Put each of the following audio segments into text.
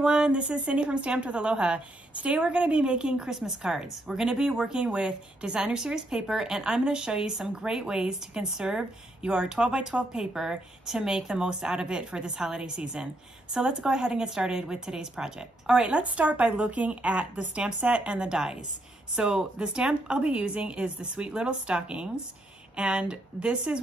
everyone, this is Cindy from Stamped with Aloha. Today we're going to be making Christmas cards. We're going to be working with designer series paper and I'm going to show you some great ways to conserve your 12 by 12 paper to make the most out of it for this holiday season. So let's go ahead and get started with today's project. All right, let's start by looking at the stamp set and the dies. So the stamp I'll be using is the Sweet Little Stockings. And this is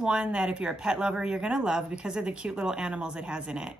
one that if you're a pet lover, you're gonna love because of the cute little animals it has in it.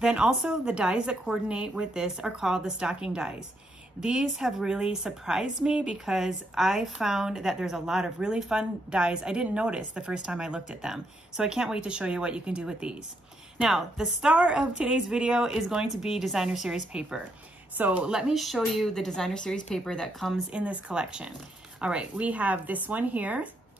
Then also the dies that coordinate with this are called the stocking dies. These have really surprised me because I found that there's a lot of really fun dies I didn't notice the first time I looked at them. So I can't wait to show you what you can do with these. Now, the star of today's video is going to be designer series paper. So let me show you the designer series paper that comes in this collection. All right, we have this one here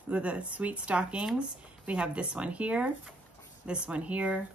with the sweet stockings. We have this one here, this one here,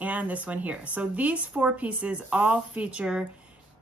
and this one here. So these four pieces all feature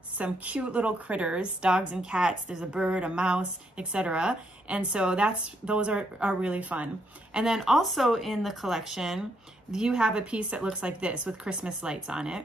some cute little critters, dogs and cats. There's a bird, a mouse, etc. And so that's those are, are really fun. And then also in the collection, you have a piece that looks like this with Christmas lights on it.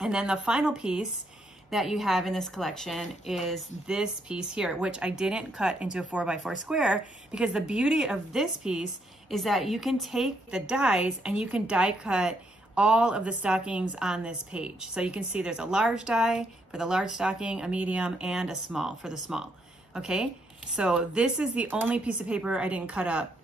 And then the final piece that you have in this collection is this piece here, which I didn't cut into a four by four square because the beauty of this piece is that you can take the dies and you can die cut all of the stockings on this page. So you can see there's a large die for the large stocking, a medium, and a small for the small, okay? So this is the only piece of paper I didn't cut up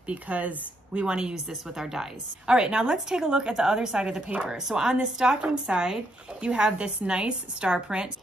because we wanna use this with our dies. All right, now let's take a look at the other side of the paper. So on the stocking side, you have this nice star print.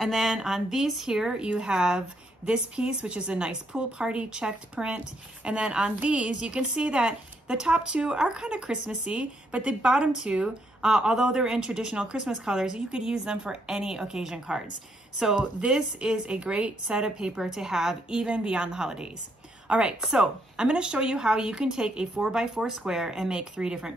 And then on these here, you have this piece, which is a nice pool party checked print. And then on these, you can see that the top two are kind of Christmassy, but the bottom two, uh, although they're in traditional Christmas colors, you could use them for any occasion cards. So this is a great set of paper to have even beyond the holidays. All right, so I'm gonna show you how you can take a four by four square and make three different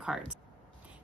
cards.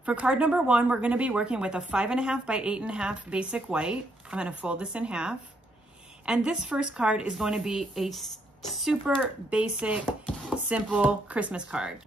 For card number one, we're gonna be working with a five and a half by eight and a half basic white. I'm gonna fold this in half. And this first card is going to be a super basic, simple Christmas card.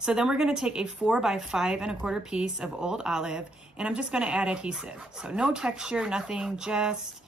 So then we're gonna take a four by five and a quarter piece of old olive and I'm just gonna add adhesive. So no texture, nothing, just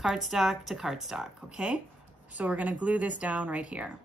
cardstock to cardstock, okay? So we're gonna glue this down right here.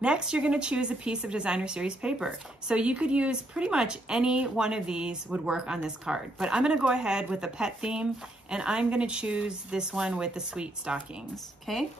Next, you're gonna choose a piece of designer series paper. So you could use pretty much any one of these would work on this card, but I'm gonna go ahead with the pet theme and I'm gonna choose this one with the sweet stockings, okay?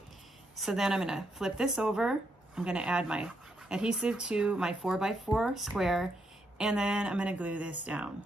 So then I'm gonna flip this over. I'm gonna add my adhesive to my 4x4 square, and then I'm gonna glue this down.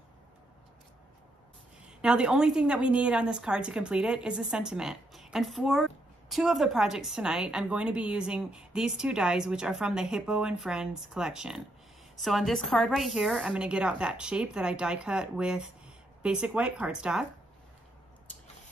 Now the only thing that we need on this card to complete it is a sentiment. And for two of the projects tonight, I'm going to be using these two dies, which are from the Hippo and Friends collection. So on this card right here, I'm gonna get out that shape that I die cut with basic white cardstock.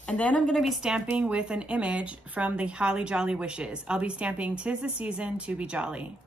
And then I'm gonna be stamping with an image from the Holly Jolly Wishes. I'll be stamping Tis the Season to be Jolly.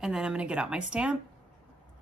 And then I'm gonna get out my stamp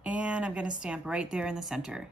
and I'm gonna stamp right there in the center.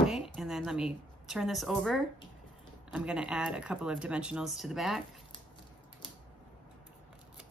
Okay, and then let me turn this over. I'm gonna add a couple of dimensionals to the back.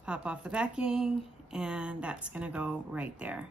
Pop off the backing and that's gonna go right there.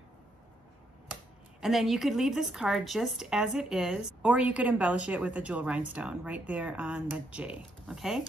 And then you could leave this card just as it is, or you could embellish it with a jewel rhinestone right there on the J, okay?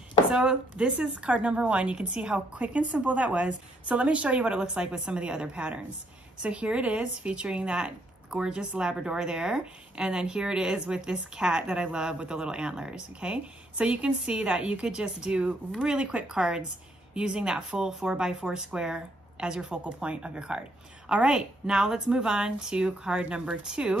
So this is card number one. You can see how quick and simple that was. So let me show you what it looks like with some of the other patterns. So here it is featuring that gorgeous Labrador there. And then here it is with this cat that I love with the little antlers, okay? So you can see that you could just do really quick cards using that full four by four square as your focal point of your card. All right, now let's move on to card number two.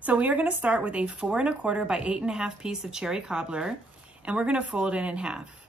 So we are gonna start with a four and a quarter by eight and a half piece of cherry cobbler and we're gonna fold it in half.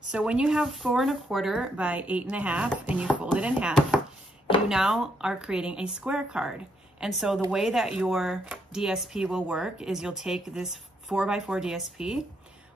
So when you have four and a quarter by eight and a half and you fold it in half, you now are creating a square card. And so the way that your DSP will work is you'll take this four by four DSP,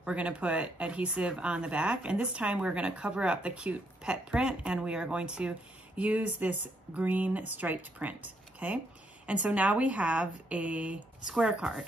we're gonna put adhesive on the back, and this time we're gonna cover up the cute pet print and we are going to use this green striped print, okay? And so now we have a square card,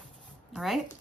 all right?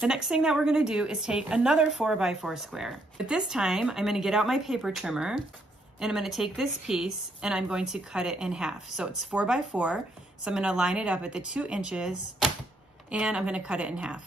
The next thing that we're gonna do is take another four by four square. But this time, I'm gonna get out my paper trimmer And I'm gonna take this piece and I'm going to cut it in half. So it's four by four. So I'm gonna line it up at the two inches and I'm gonna cut it in half.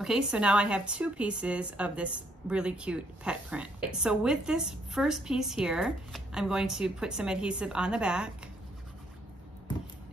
Okay, so now I have two pieces of this really cute pet print. So with this first piece here, I'm going to put some adhesive on the back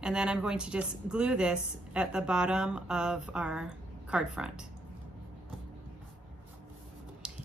and then I'm going to just glue this at the bottom of our card front.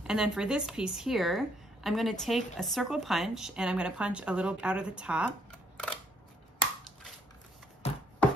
And then for this piece here, I'm gonna take a circle punch and I'm gonna punch a little out of the top.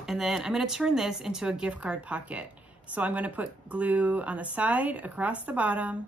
And then I'm gonna turn this into a gift card pocket. So I'm gonna put glue on the side, across the bottom,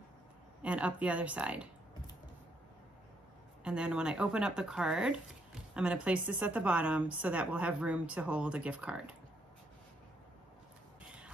and up the other side. And then when I open up the card, I'm gonna place this at the bottom so that we'll have room to hold a gift card.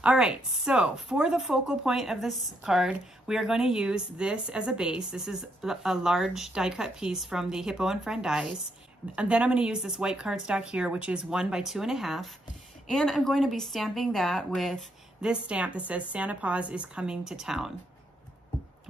All right, so for the focal point of this card, we are going to use this as a base. This is a large die cut piece from the Hippo and Friend dies. And then I'm going to use this white cardstock here, which is one by two and a half. And I'm going to be stamping that with this stamp that says Santa Paws is coming to town.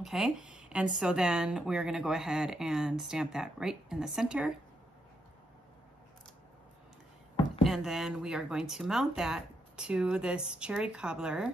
Okay, and so then we're going to go ahead and stamp that right in the center. And then we are going to mount that to this cherry cobbler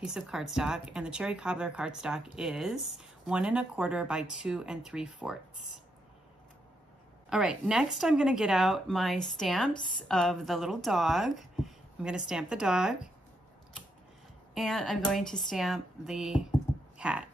piece of cardstock and the cherry cobbler cardstock is one and a quarter by two and three fourths. All right, next I'm gonna get out my stamps of the little dog. I'm gonna stamp the dog and I'm going to stamp the hat.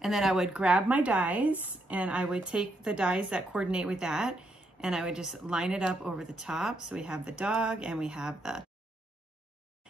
And then I would grab my dies and I would take the dies that coordinate with that and I would just line it up over the top. So we have the dog and we have the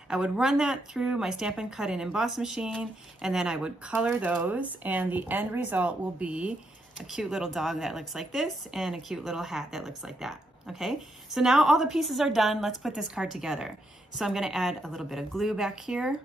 I would run that through my Stampin' Cut and Emboss machine, and then I would color those, and the end result will be a cute little dog that looks like this, and a cute little hat that looks like that, okay? So now all the pieces are done, let's put this card together. So I'm gonna add a little bit of glue back here.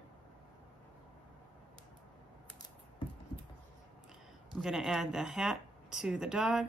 I'm gonna add the hat to the dog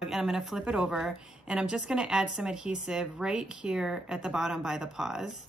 and I'm gonna flip it over and I'm just gonna add some adhesive right here at the bottom by the paws.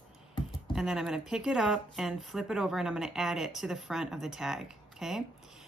And then I'm gonna pick it up and flip it over and I'm gonna add it to the front of the tag, okay?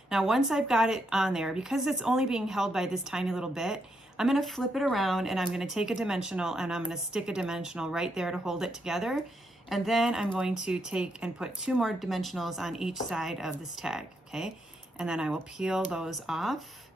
Now, once I've got it on there, because it's only being held by this tiny little bit, I'm gonna flip it around and I'm gonna take a dimensional and I'm gonna stick a dimensional right there to hold it together. And then I'm going to take and put two more dimensionals on each side of this tag, okay? And then I will peel those off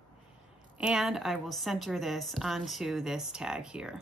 and I will center this onto this tag here.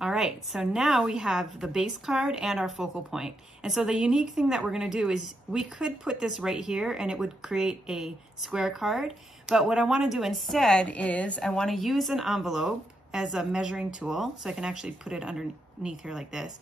All right, so now we have the base card and our focal point. And so the unique thing that we're gonna do is we could put this right here and it would create a square card. But what I wanna do instead is I wanna use an envelope as a measuring tool. So I can actually put it underneath here like this.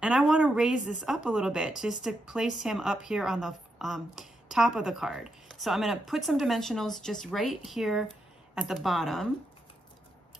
And I wanna raise this up a little bit just to place him up here on the um, top of the card. So I'm gonna put some dimensionals just right here at the bottom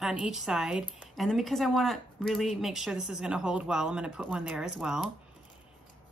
on each side. And then because I wanna really make sure this is gonna hold well, I'm gonna put one there as well.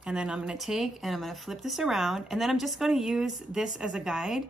And then I'm gonna take and I'm gonna flip this around and then I'm just gonna use this as a guide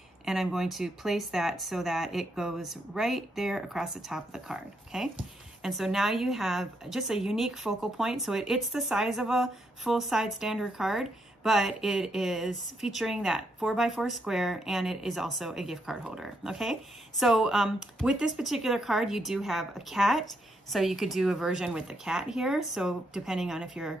and I'm going to place that so that it goes right there across the top of the card, okay? And so now you have just a unique focal point. So it, it's the size of a full side standard card, but it is featuring that four by four square and it is also a gift card holder, okay? So um, with this particular card, you do have a cat. So you could do a version with the cat here. So depending on if you're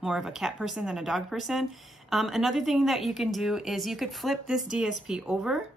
more of a cat person than a dog person. Um, another thing that you can do is you could flip this DSP over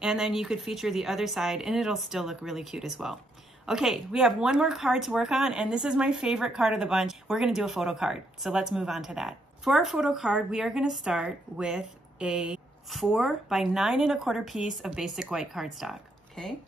and then you could feature the other side and it'll still look really cute as well. Okay, we have one more card to work on and this is my favorite card of the bunch. We're gonna do a photo card. So let's move on to that. For our photo card, we are gonna start with a four by nine and a quarter piece of basic white cardstock, okay?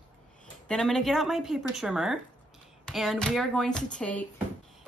Then I'm gonna get out my paper trimmer and we are going to take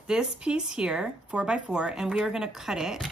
this piece here, four by four, and we are gonna cut it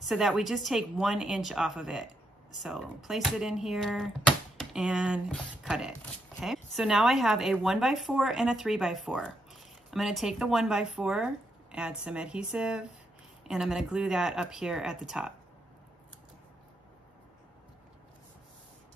so that we just take one inch off of it. So place it in here and cut it, okay? So now I have a one by four and a three by four. I'm gonna take the one by four, add some adhesive, and I'm gonna glue that up here at the top.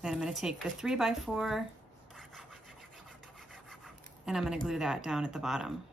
Then I'm gonna take the three by four and I'm gonna glue that down at the bottom.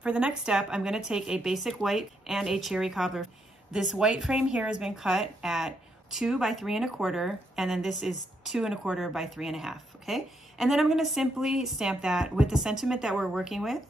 For the next step, I'm gonna take a basic white and a cherry cobbler This white frame here has been cut at two by three and a quarter, and then this is two and a quarter by three and a half, okay? And then I'm gonna simply stamp that with the sentiment that we're working with.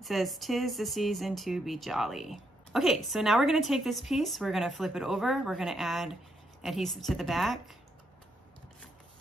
It says, tis the season to be jolly. Okay, so now we're gonna take this piece, we're gonna flip it over, we're gonna add adhesive to the back,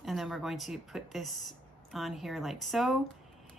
and then we're going to put this on here like so.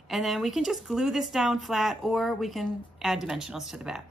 And then we can just glue this down flat or we can add dimensionals to the back.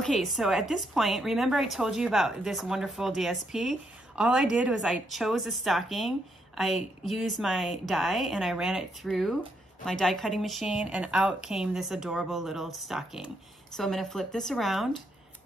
Okay, so at this point, remember I told you about this wonderful DSP? All I did was I chose a stocking, I used my die and I ran it through my die cutting machine and out came this adorable little stocking. So I'm gonna flip this around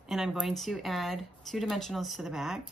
and I'm going to add two dimensionals to the back.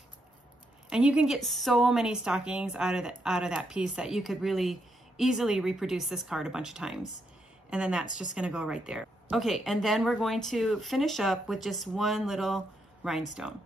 And you can get so many stockings out of, the, out of that piece that you could really easily reproduce this card a bunch of times. And then that's just gonna go right there. Okay, and then we're going to finish up with just one little rhinestone.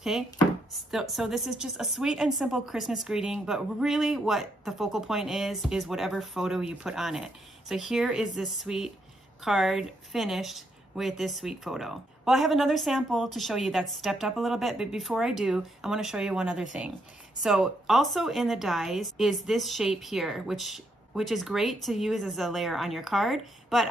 Okay, so, this is just a sweet and simple Christmas greeting, but really what the focal point is, is whatever photo you put on it. So here is this sweet card finished with this sweet photo. Well, I have another sample to show you that's stepped up a little bit, but before I do, I wanna show you one other thing. So also in the dies is this shape here, which which is great to use as a layer on your card, but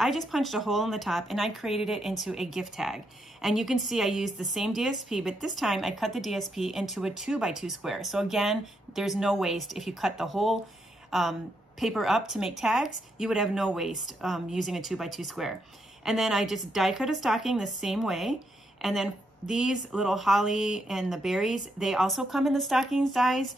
I just punched a hole in the top and I created it into a gift tag. And you can see I used the same DSP, but this time I cut the DSP into a two by two square. So again, there's no waste. If you cut the whole um, paper up to make tags, you would have no waste um, using a two by two square. And then I just die cut a stocking the same way. And then these little holly and the berries, they also come in the stocking dies.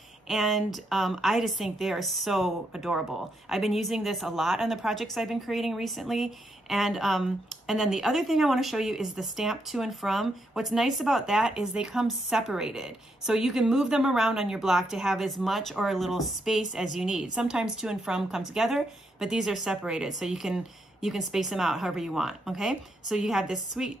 And um, I just think they are so adorable. I've been using this a lot on the projects I've been creating recently. And, um, and then the other thing I wanna show you is the stamp to and from. What's nice about that is they come separated. So you can move them around on your block to have as much or a little space as you need. Sometimes to and from come together, but these are separated. So you can you can space them out however you want, okay? So you have this sweet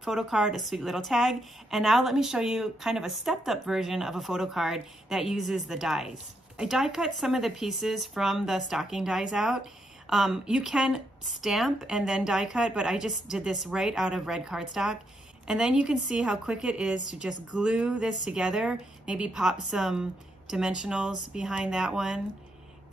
photo card, a sweet little tag, and now let me show you kind of a stepped up version of a photo card that uses the dies. I die cut some of the pieces from the stocking dies out. Um, you can stamp and then die cut, but I just did this right out of red cardstock. And then you can see how quick it is to just glue this together, maybe pop some dimensionals behind that one.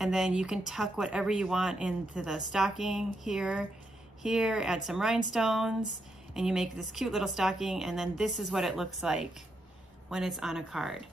And then you can tuck whatever you want into the stocking here here, add some rhinestones, and you make this cute little stocking, and then this is what it looks like when it's on a card.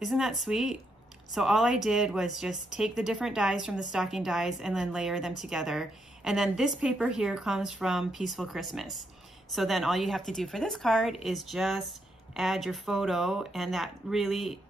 Isn't that sweet? So all I did was just take the different dies from the stocking dies and then layer them together. And then this paper here comes from Peaceful Christmas. So then all you have to do for this card is just add your photo and that really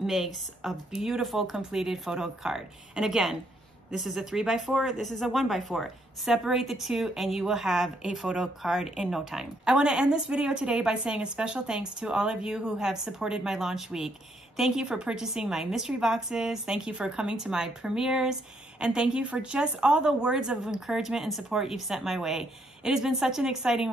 makes a beautiful completed photo card. And again, this is a three by four, this is a one by four. Separate the two and you will have a photo card in no time. I wanna end this video today by saying a special thanks to all of you who have supported my launch week. Thank you for purchasing my mystery boxes. Thank you for coming to my premieres. And thank you for just all the words of encouragement and support you've sent my way. It has been such an exciting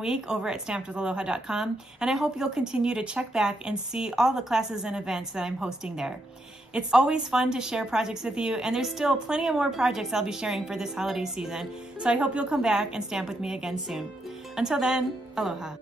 week over at stampedwithaloha.com, and I hope you'll continue to check back and see all the classes and events that I'm hosting there. It's always fun to share projects with you, and there's still plenty of more projects I'll be sharing for this holiday season, so I hope you'll come back and stamp with me again soon. Until then, aloha.